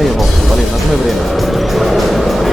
Нажми його. Блін, нажми время. Все.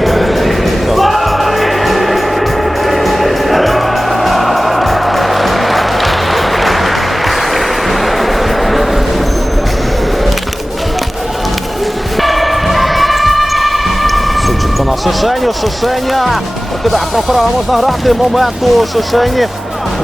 Сученко на Шишеню, Шишеня. Прокидає Прохорова, можна грати. Моменту Шишені.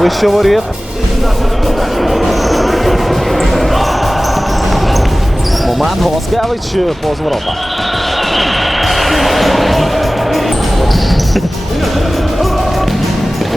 Вище воріт. Момент Голоскевич по зворота.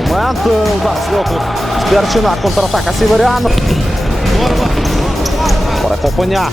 Момент е, удар зльоту Спірчина, контратака Сіверян. Перехоплення.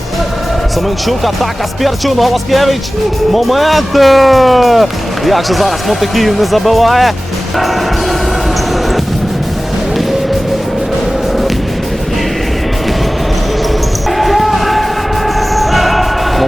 Семенчук, атака Спірчун, Голоскевич. Момент. е, Як же зараз Монтекіїв не забиває.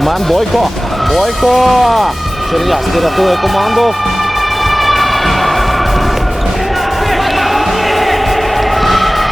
Момент Бойко. Бойко. Чернявський рятує команду.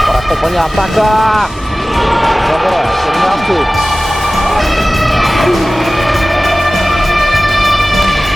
Перехоплення атака. Забирає Чернявський.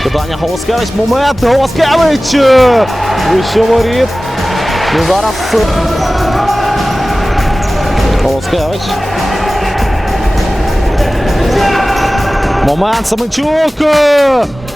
Кидання Голоскевич. Момент. Голоскевич. Вище воріт. І зараз Голоскевич. Момент Семенчук.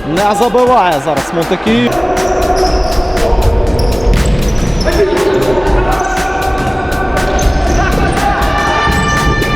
Не забиває зараз Монтеків.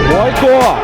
Бойко.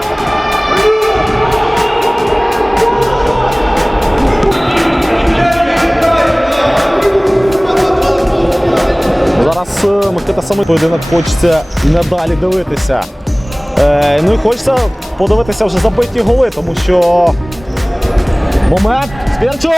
Зараз е, Микита саме поєдинок хочеться надалі дивитися. Е, ну і хочеться подивитися вже забиті голи, тому що момент. Спірчу 1-0!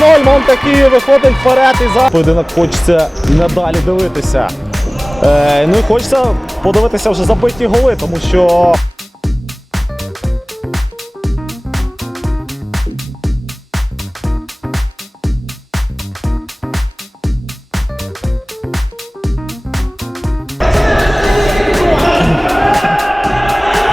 1-0! Монтакі виходить вперед і за поєдинок хочеться надалі дивитися. Е, ну і хочеться подивитися вже забиті голи, тому що.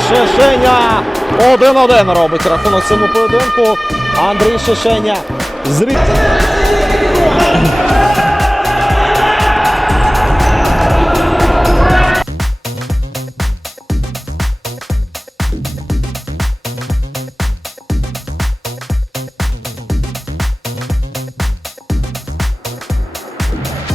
Шишеня! 1-1 робить рахунок цьому поєдинку. Андрій Шишеня зрі...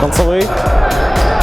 Концевий.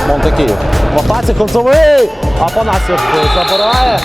Монтекіїв. В атаці концовий! Апанасів забирає.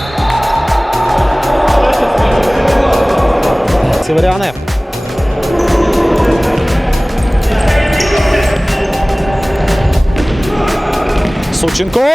Сіверяни. Сученко! 2-1!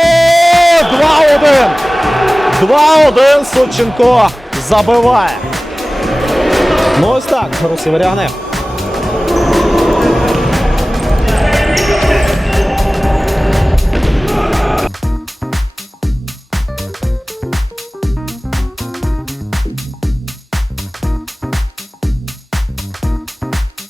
2-1 Сученко забиває. Ну ось так, Сіверяни.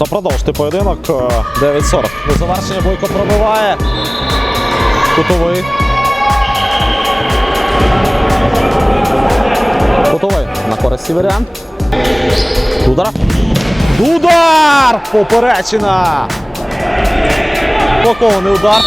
Можна продовжити поєдинок. Е, 9.40. До завершення Бойко пробиває. Кутовий. Кутовий на користь Сіверян. Дудар. Дудар! Поперечина! Блокований удар.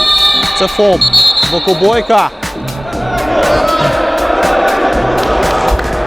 Це фол. з боку Бойка.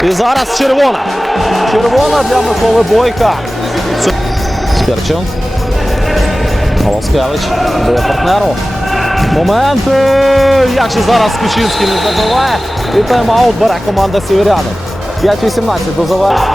І зараз червона. Червона для Миколи Бойка. Спірчун. Голоскевич дає партнеру. Момент. Як же зараз Кучинський не забиває. І тайм-аут бере команда Сіверяни. 5-18 до завершення.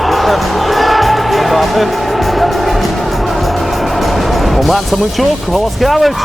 Момент Семенчук. Голоскевич.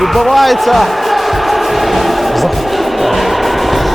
Відбувається.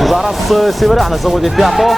Зараз е, Сіверяни заводять п'ятого.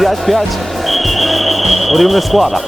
5-5 у рівних складах.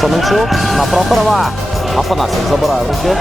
Семенчук на Прохорова. Афанасів забирає руки.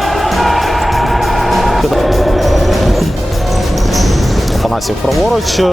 Афанасів праворуч. Е,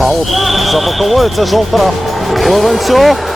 Аут за боковою. Це жовта Левенцюк.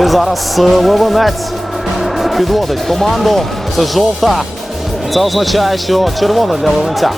І зараз е, Левенець підводить команду. Це жовта. Це означає, що червона для Левенця.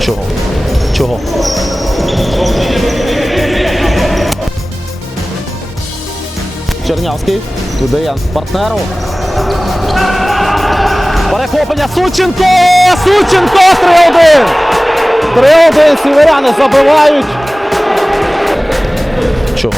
Чого? Чого? Чернявський видає партнеру. Перехоплення Сученко! Сученко 3-1! 3-1 сіверяни забивають. Чого?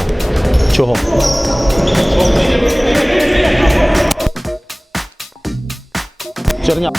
Чого? Черня.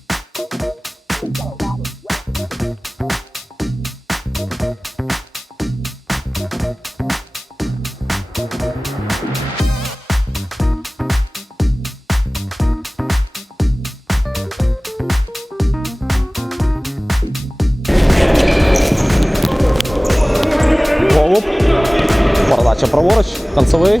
Передача праворуч. Концевий.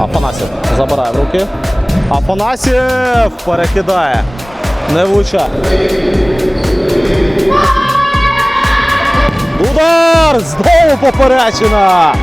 Афанасів забирає в руки. Афанасів перекидає. Не влучає. Удар! Знову поперечина!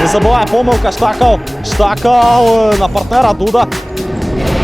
Не забуває помилка Штаков. Штаков на партнера Дуда.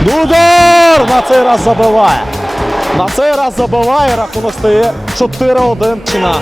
Дудар! На цей раз забиває. На цей раз забиває, рахунок стає 4-1. Чина.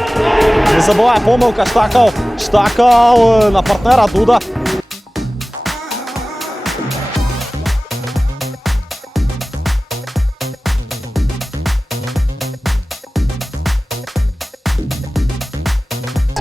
Не забуває помилка Штаков. Штаков на партнера Дуда.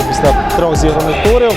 Після трьох зіграних турів.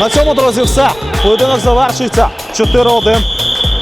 На цьому, друзі, все. Поєдинок завершується 4-1.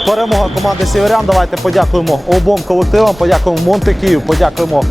Перемога команди Сіверян. Давайте подякуємо обом колективам, подякуємо Монте Київ, подякуємо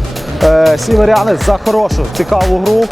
е, Сіверяни за хорошу, цікаву гру.